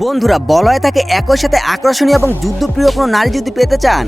বন্ধুরা, বলয়ে থাকে একই সাথে আকর্ষণীয় এবং যুদ্ধপ্রিয় কোনো নারী যদি পেতে চান,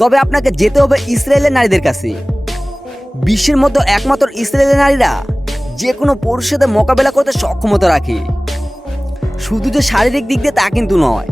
তবে আপনাকে যেতে হবে ইসরায়েলের নারীদের কাছে। বিশ্বের মধ্যে একমাত্র ইসরায়েলের নারীরা যে কোনো পুরুষের সাথে মোকাবেলা করতে সক্ষমতা রাখে। শুধু যে শারীরিক দিক দিয়ে তা কিন্তু নয়,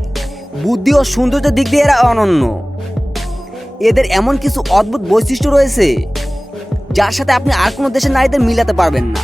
বুদ্ধি ও সৌন্দর্যের দিক দিয়ে এরা অনন্য। এদের এমন কিছু অদ্ভুত বৈশিষ্ট্য রয়েছে, যার সাথে আপনি আর কোনো দেশের নারীদের মিলাতে পারবেন না।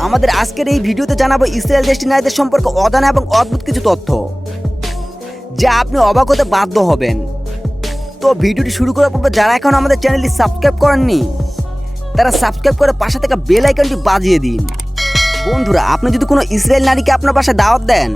আমাদের আজকের এই ভিডিওতে জানাব ইসরায়েল দেশটি নারীদের সম্পর্কে অজানা এবং অদ্ভুত কিছু তথ্য, যা আপনি অবাক হতে বাধ্য হবেন। তো ভিডিওটি শুরু করার পূর্বে যারা এখন আমাদের চ্যানেলটি সাবস্ক্রাইব করেননি, তারা সাবস্ক্রাইব করে পাশে থাকা বেল আইকনটি বাজিয়ে দিন। বন্ধুরা, আপনি যদি কোনো ইসরায়েল নারীকে আপনার বাসায় দাওয়াত দেন,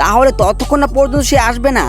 তাহলে ততক্ষণ না পর্যন্ত সে আসবে না।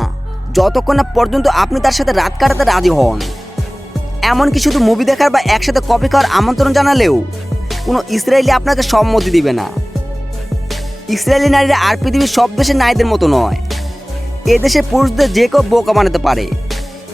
যতক্ষণ না পর্যন্ত আপনি তার সাথে রাত কাটাতে রাজি হন। এমনকি শুধু মুভি দেখার বা একসাথে কফি খাওয়ার আমন্ত্রণ জানালেও কোনো ইসরায়েলি আপনাকে সম্মতি দিবে না। ইসরায়েলি নারীরা আর পৃথিবীর সব দেশের নারীদের মতো নয়। এ দেশের পুরুষদের যে কেউ বোকা বানাতে পারে।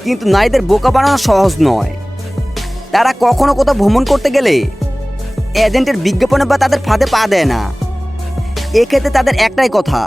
কিন্তু নারীদের বোকা বানানো সহজ নয়। তারা কখনো কোথাও ভ্রমণ করতে গেলে এজেন্টের বিজ্ঞাপনে বা তাদের ফাঁদে পা দেয় না। এক্ষেত্রে তাদের একটাই কথা,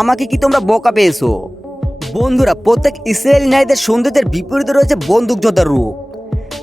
আমাকে কি তোমরা বোকা পেয়েছ? বন্ধুরা, প্রত্যেক ইসরায়েলি নারীদের সৌন্দর্যের বিপরীতে রয়েছে বন্দুকযোদ্ধার রূপ।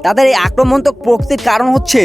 তাদের এই আক্রমণাত্মক প্রকৃতির কারণ হচ্ছে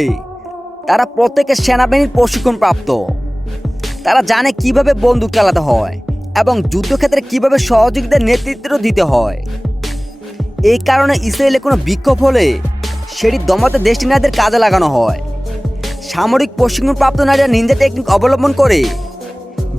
তারা প্রত্যেকের সেনাবাহিনীর প্রশিক্ষণ প্রাপ্ত। তারা জানে কীভাবে বন্দুক চালাতে হয় এবং যুদ্ধক্ষেত্রে কীভাবে সহযোগীদের নেতৃত্ব দিতে হয়। এই কারণে ইসরায়েলে কোনো বিক্ষোভ হলে সেটি দমাতে দেশটি নারীদের কাজে লাগানো হয়। সামরিক প্রশিক্ষণপ্রাপ্ত নারীরা নিনজা টেকনিক অবলম্বন করে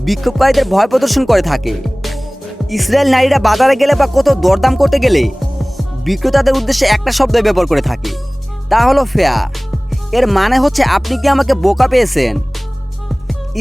বিক্ষোভকারীদের ভয় প্রদর্শন করে থাকে। ইসরায়েল নারীরা বাজারে গেলে বা কোথাও দরদাম করতে গেলে বিক্রেতাদের উদ্দেশ্যে একটা শব্দ ব্যবহার করে থাকে, তা হলো ফেয়ার। এর মানে হচ্ছে আপনি কি আমাকে বোকা পেয়েছেন?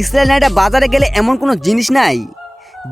ইসরায়েল নারীরা বাজারে গেলে এমন কোনো জিনিস নাই,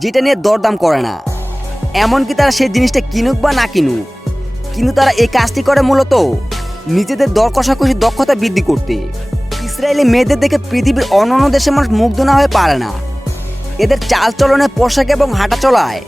যেটা নিয়ে দরদাম করে না। এমনকি তারা সেই জিনিসটা কিনুক বা না কিনুক? কিন্তু তারা এই কাজটি করে মূলত নিজেদের দর কষাকষি দক্ষতা বৃদ্ধি করতে। ইসরায়েলি মেয়েদের দেখে পৃথিবীর অন্যান্য দেশের মানুষ মুগ্ধ না হয়ে পারে না। এদের চালচলনে পোশাক এবং হাঁটা চলায়।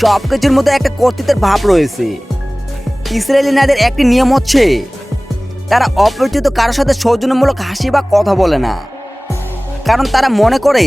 সব কিছুর মধ্যে একটা কর্তৃত্বের ভাব রয়েছে। ইসরায়েলি নারীদের একটি নিয়ম হচ্ছে তারা অপরিচিত কারোর সাথে সৌজন্যমূলক হাসি বা কথা বলে না। কারণ তারা মনে করে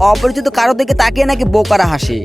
অপরিচিত কারও দিকে তাকিয়ে নাকি বোকারা হাসে।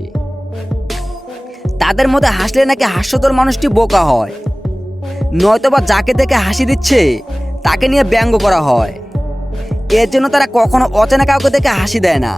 তাদের মধ্যে হাসলে নাকি হাস্যতর মানুষটি বোকা হয়। নয়তোবা যাকে দেখে হাসি দিচ্ছে, তাকে নিয়ে ব্যঙ্গ করা হয়। এর জন্য তারা কখনো অচেনা কাউকে দেখে হাসি দেয় না।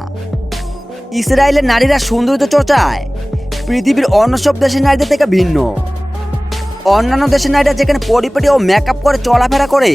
ইসরায়েলের নারীরা সৌন্দর্য চর্চায় পৃথিবীর অন্য সব দেশের নারীদের থেকে ভিন্ন। অন্যান্য দেশের নারীরা যেখানে পরিপাটি ও মেকআপ করে, চলাফেরা করে,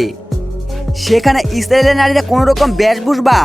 সেখানে ইসরায়েলের নারীরা কোনো রকম বেশভূষ বা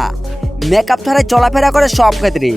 মেকআপ ছাড়াই চলাফেরা করে সব ক্ষেত্রে।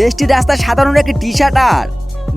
দেশটির রাস্তায় সাধারণ একটি টি শার্ট আর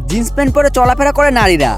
জিন্স প্যান্ট পরে চলাফেরা করে নারীরা।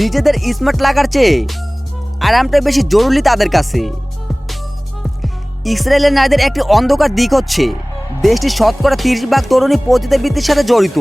নিজেদের স্মার্ট লাগার চেয়ে আরামটা বেশি জরুরি তাদের কাছে। ইসরায়েলের নারীদের একটি অন্ধকার দিক হচ্ছে দেশটির শতকরা তিরিশ ভাগ তরুণী পতিতাবৃত্তির সাথে জড়িত।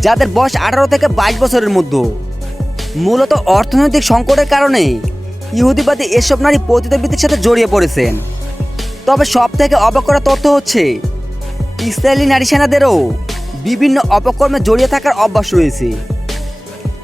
যাদের বয়স আঠারো থেকে বাইশ বছরের মধ্যে। মূলত অর্থনৈতিক সংকটের কারণে ইহুদিবাদী এসব নারী পতিতাবৃত্তির সাথে জড়িয়ে পড়েছেন। তবে সব থেকে অবাক তথ্য হচ্ছে, ইসরায়েলি নারী সেনাদেরও বিভিন্ন অপকর্মে জড়িয়ে থাকার অভ্যাস রয়েছে।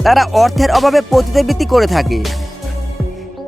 তারা অর্থের অভাবে পতিতাবৃত্তি করে থাকে।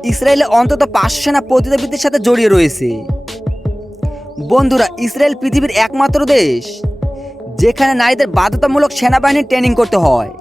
ইসরায়েলে অন্তত পাঁচশো সেনা পতিতাবৃত্তির সাথে জড়িয়ে রয়েছে। বন্ধুরা, ইসরায়েল পৃথিবীর একমাত্র দেশ। যেখানে নারীদের বাধ্যতামূলক সেনাবাহিনীর ট্রেনিং করতে হয়।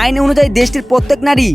আইন অনুযায়ী দেশটির প্রত্যেক নারী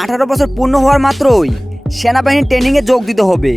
আঠারো বছর পূর্ণ হওয়ার মাত্রই সেনাবাহিনীর ট্রেনিংয়ে যোগ দিতে হবে।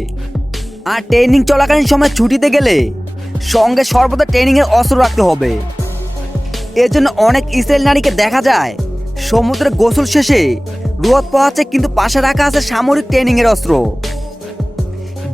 আর ট্রেনিং চলাকালীন সময় ছুটিতে গেলে সঙ্গে সর্বদা ট্রেনিংয়ের অস্ত্র রাখতে হবে। এর জন্য অনেক ইসরায়েল নারীকে দেখা যায় সমুদ্রে গোসল শেষে রোদ পোহাচ্ছে কিন্তু পাশে রাখা আছে সামরিক ট্রেনিংয়ের অস্ত্র।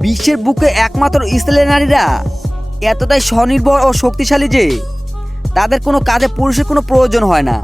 বিশ্বের বুকে একমাত্র ইসরায়েলের নারীরা এতটাই স্বনির্ভর ও শক্তিশালী যে তাদের কোনো কাজে পুরুষের কোনো প্রয়োজন হয় না।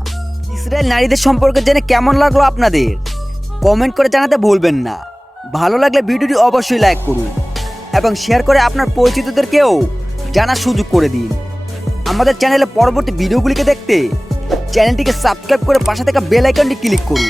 ইসরায়েল নারীদের সম্পর্কে জেনে কেমন লাগল আপনাদের? কমেন্ট করে জানাতে ভুলবেন না। ভালো লাগলে ভিডিওটি অবশ্যই লাইক করুন এবং শেয়ার করে আপনার পরিচিতদেরকেও জানার সুযোগ করে দিন। আমাদের চ্যানেলে পরবর্তী ভিডিওগুলিকে দেখতে চ্যানেলটিকে সাবস্ক্রাইব করে পাশে থাকা বেল আইকনটি ক্লিক করুন।